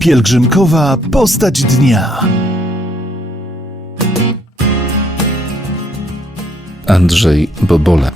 Pielgrzymkowa postać dnia. Andrzej Bobola.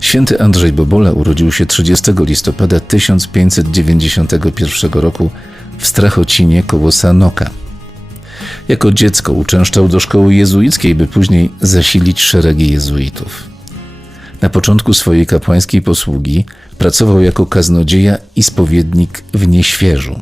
Święty Andrzej Bobola urodził się 30 listopada 1591 roku w Strachocinie koło Sanoka. Jako dziecko uczęszczał do szkoły jezuickiej, by później zasilić szeregi jezuitów. Na początku swojej kapłańskiej posługi pracował jako kaznodzieja i spowiednik w Nieświeżu.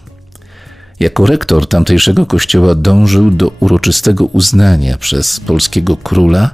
Jako rektor tamtejszego kościoła dążył do uroczystego uznania przez polskiego króla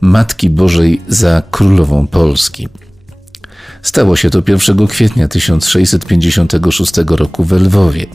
Matki Bożej za królową Polski. Stało się to 1 kwietnia 1656 roku w Lwowie.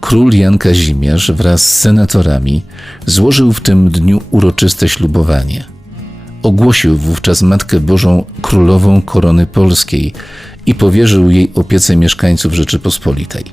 Król Jan Kazimierz wraz z senatorami złożył w tym dniu uroczyste ślubowanie. Ogłosił wówczas Matkę Bożą królową korony polskiej i powierzył jej opiece mieszkańców Rzeczypospolitej.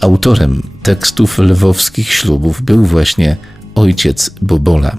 Autorem tekstów lwowskich ślubów był właśnie ojciec Bobola.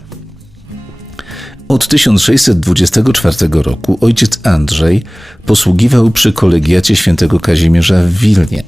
Od 1624 roku ojciec Andrzej posługiwał przy kolegiacie świętego Kazimierza w Wilnie.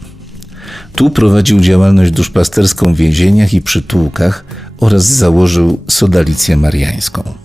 Tu prowadził działalność duszpasterską w więzieniach i przytułkach oraz założył sodalicję mariańską.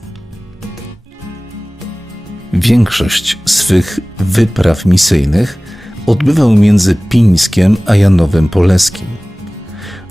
Większość swych wypraw misyjnych odbywał między Pińskiem a Janowem Poleskim.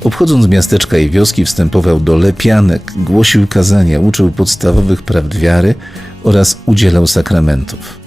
Obchodząc miasteczka i wioski, wstępował do lepianek, głosił kazania, uczył podstawowych prawd wiary oraz udzielał sakramentów.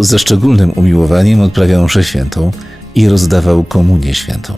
Ze szczególnym umiłowaniem odprawiał mszę świętą i rozdawał komunię świętą.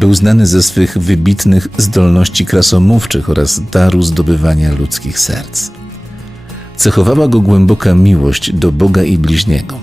Był znany ze swych wybitnych zdolności krasomówczych oraz daru zdobywania ludzkich serc. Cechowała go głęboka miłość do Boga i bliźniego.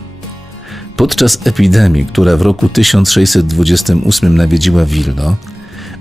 Podczas epidemii, która w roku 1628 nawiedziła Wilno,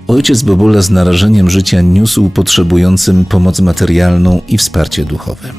ojciec Bobola z narażeniem życia niósł potrzebującym pomoc materialną i wsparcie duchowe.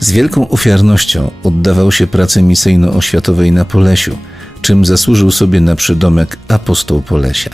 Z wielką ofiarnością oddawał się pracy misyjno-oświatowej na Polesiu, czym zasłużył sobie na przydomek apostoł Polesia.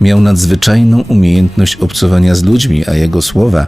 Miał nadzwyczajną umiejętność obcowania z ludźmi, a jego słowa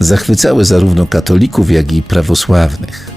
zachwycały zarówno katolików, jak i prawosławnych.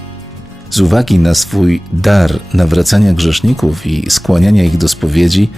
Z uwagi na swój dar nawracania grzeszników i skłaniania ich do spowiedzi,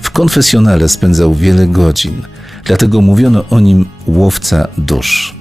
w konfesjonale spędzał wiele godzin, dlatego mówiono o nim łowca dusz.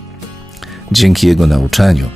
Dzięki jego nauczaniu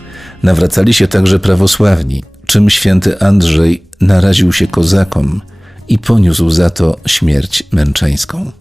nawracali się także prawosławni, czym święty Andrzej naraził się kozakom i poniósł za to śmierć męczeńską.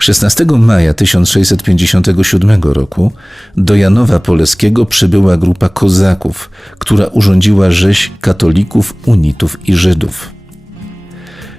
16 maja 1657 roku do Janowa Poleskiego przybyła grupa kozaków, która urządziła rzeź katolików, unitów i Żydów.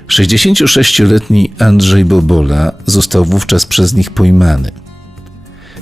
66-letni Andrzej Bobola został wówczas przez nich pojmany.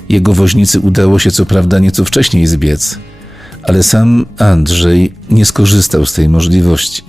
Jego woźnicy udało się co prawda nieco wcześniej zbiec, ale sam Andrzej nie skorzystał z tej możliwości.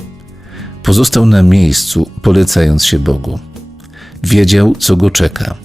Pozostał na miejscu, polecając się Bogu. Wiedział, co go czeka.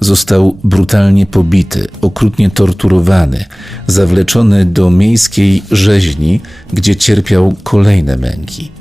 Został brutalnie pobity, okrutnie torturowany, zawleczony do miejskiej rzeźni, gdzie cierpiał kolejne męki.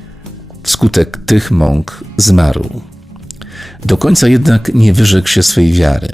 Wskutek tych mąk zmarł. Do końca jednak nie wyrzekł się swej wiary.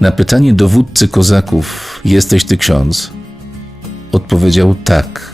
Na pytanie dowódcy kozaków: Jesteś ty ksiądz? Odpowiedział tak.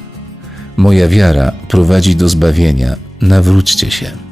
Moja wiara prowadzi do zbawienia. Nawróćcie się.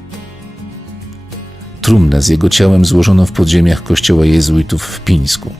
Trumnę z jego ciałem złożono w podziemiach kościoła jezuitów w Pińsku.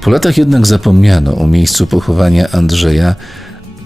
Po latach jednak zapomniano o miejscu pochowania Andrzeja,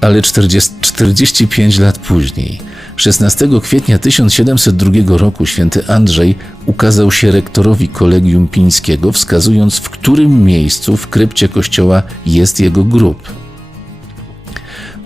ale 40, 45 lat później, 16 kwietnia 1702 roku, święty Andrzej ukazał się rektorowi kolegium pińskiego, wskazując, w którym miejscu w krypcie kościoła jest jego grób.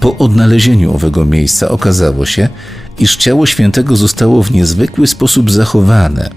Po odnalezieniu owego miejsca okazało się, iż ciało świętego zostało w niezwykły sposób zachowane,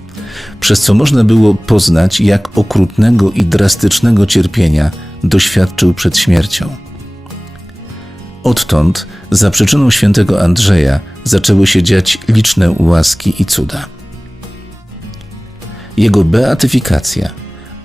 przez co można było poznać, jak okrutnego i drastycznego cierpienia doświadczył przed śmiercią. Odtąd, za przyczyną świętego Andrzeja, zaczęły się dziać liczne łaski i cuda. Jego beatyfikacja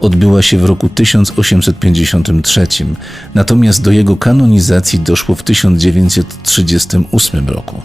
odbyła się w roku 1853, natomiast do jego kanonizacji doszło w 1938 roku.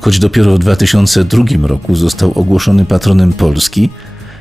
Choć dopiero w 2002 roku został ogłoszony patronem Polski,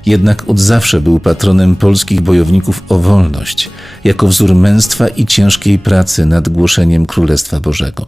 jednak od zawsze był patronem polskich bojowników o wolność, jako wzór męstwa i ciężkiej pracy nad głoszeniem Królestwa Bożego.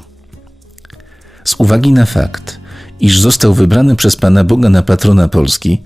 Z uwagi na fakt, iż został wybrany przez Pana Boga na patrona Polski,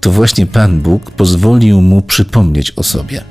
to właśnie Pan Bóg pozwolił mu przypomnieć o sobie.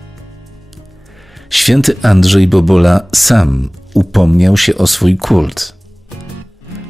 Święty Andrzej Bobola sam upomniał się o swój kult.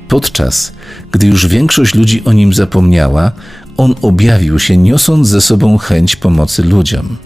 Podczas gdy już większość ludzi o nim zapomniała, on objawił się, niosąc ze sobą chęć pomocy ludziom.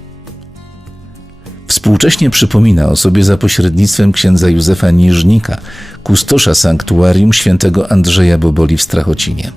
Współcześnie przypomina o sobie za pośrednictwem księdza Józefa Niżnika, kustosza sanktuarium świętego Andrzeja Boboli w Strachocinie.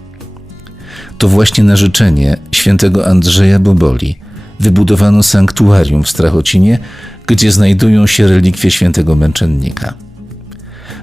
To właśnie na życzenie świętego Andrzeja Boboli wybudowano sanktuarium w Strachocinie, gdzie znajdują się relikwie świętego męczennika.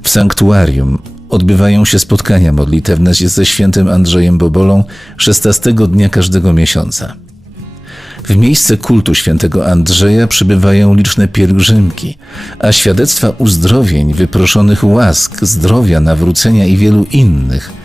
W sanktuarium odbywają się spotkania modlitewne ze świętym Andrzejem Bobolą 16 dnia każdego miesiąca. W miejsce kultu świętego Andrzeja przybywają liczne pielgrzymki, a świadectwa uzdrowień, wyproszonych łask, zdrowia, nawrócenia i wielu innych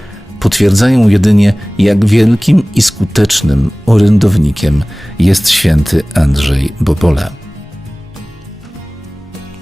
potwierdzają jedynie, jak wielkim i skutecznym orędownikiem jest święty Andrzej Bobola.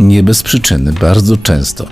Nie bez przyczyny bardzo często,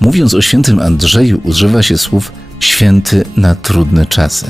mówiąc o świętym Andrzeju, używa się słów święty na trudne czasy.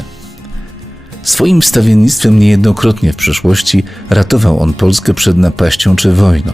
Swoim wstawiennictwem niejednokrotnie w przeszłości ratował on Polskę przed napaścią czy wojną.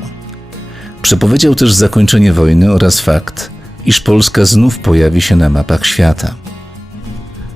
Przepowiedział też zakończenie wojny oraz fakt, iż Polska znów pojawi się na mapach świata.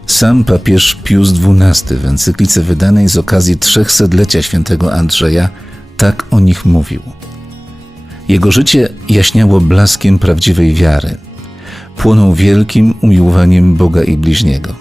Sam papież Pius XII w encyklice wydanej z okazji trzechsetlecia świętego Andrzeja tak o nich mówił. Jego życie jaśniało blaskiem prawdziwej wiary. Płonął wielkim umiłowaniem Boga i bliźniego.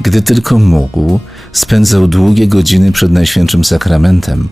Gdy tylko mógł, spędzał długie godziny przed Najświętszym Sakramentem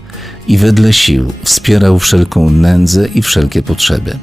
i wedle sił wspierał wszelką nędzę i wszelkie potrzeby.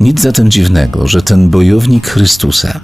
Nic zatem dziwnego, że ten bojownik Chrystusa,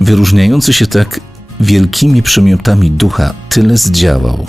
wyróżniający się tak wielkimi przymiotami ducha, tyle zdziałał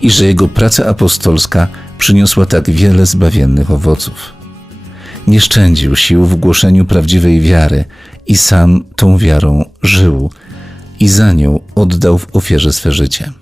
i że jego praca apostolska przyniosła tak wiele zbawiennych owoców. Nie szczędził sił w głoszeniu prawdziwej wiary i sam tą wiarą żył i za nią oddał w ofierze swe życie.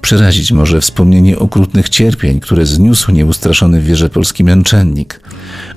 Przerazić może wspomnienie okrutnych cierpień, które zniósł nieustraszony w wierze polski męczennik,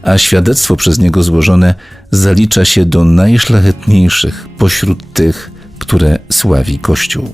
a świadectwo przez niego złożone zalicza się do najszlachetniejszych pośród tych, które sławi Kościół.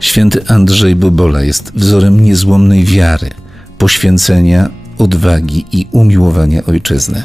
Święty Andrzej Bobola jest wzorem niezłomnej wiary, poświęcenia, odwagi i umiłowania ojczyzny.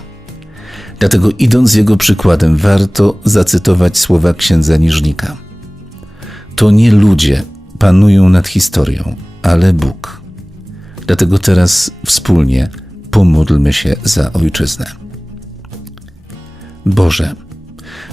Dlatego idąc jego przykładem, warto zacytować słowa księdza Niżnika. To nie ludzie panują nad historią, ale Bóg. Dlatego teraz wspólnie pomódlmy się za ojczyznę. Boże,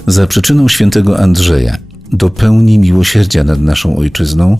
za przyczyną świętego Andrzeja dopełnij miłosierdzia nad naszą ojczyzną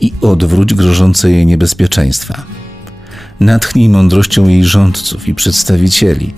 i odwróć grożące jej niebezpieczeństwa. Natchnij mądrością jej rządców i przedstawicieli,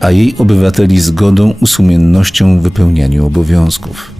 a jej obywateli zgodą, usumiennością w wypełnianiu obowiązków.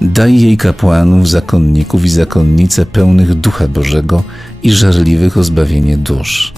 Daj jej kapłanów, zakonników i zakonnice pełnych Ducha Bożego i żarliwych o zbawienie dusz.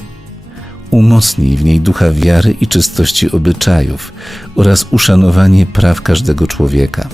Umocnij w niej ducha wiary i czystości obyczajów oraz uszanowanie praw każdego człowieka.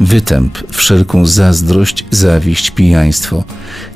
Wytęp wszelką zazdrość, zawiść, pijaństwo,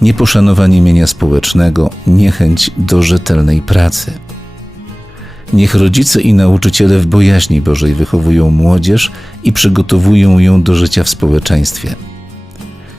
nieposzanowanie mienia społecznego, niechęć do rzetelnej pracy. Niech rodzice i nauczyciele w bojaźni Bożej wychowują młodzież i przygotowują ją do życia w społeczeństwie.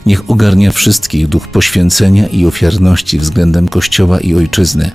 Niech ogarnia wszystkich duch poświęcenia i ofiarności względem Kościoła i Ojczyzny,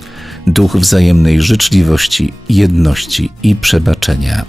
duch wzajemnej życzliwości, jedności i przebaczenia.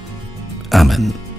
Amen.